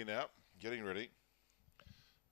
now, getting ready.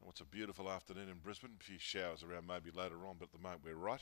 What's a beautiful afternoon in Brisbane. A few showers around maybe later on, but at the moment we're right.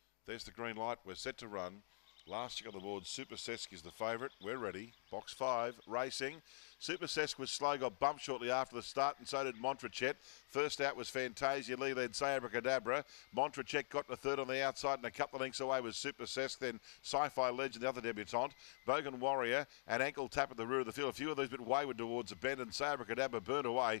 There's the green light. We're set to run. Last check on the board, Super Sesk is the favourite. We're ready. Box five, racing. Super was slow, got bumped shortly after the start, and so did Montrachet. First out was Fantasia. Lee led Say Abracadabra. Montrachet got the third on the outside, and a couple of lengths away was Super Sesk. Then Sci-Fi Legend, the other debutant. Bogan Warrior, and Ankle Tap at the rear of the field. A few of those bit wayward towards the bend, and Say Abracadabra burned away.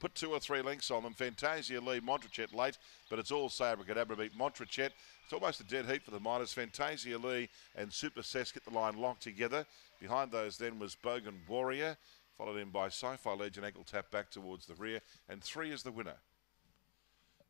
Put two or three lengths on them. Fantasia Lee, Montrachet late, but it's all Say Abracadabra beat Montrachet. It's almost a dead heat for the minors. Fantasia Lee and Super Sesk get the line locked together. Behind those then was Bogan Warrior, followed in by Sci-Fi Legend, ankle tap back towards the rear, and three is the winner.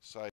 Say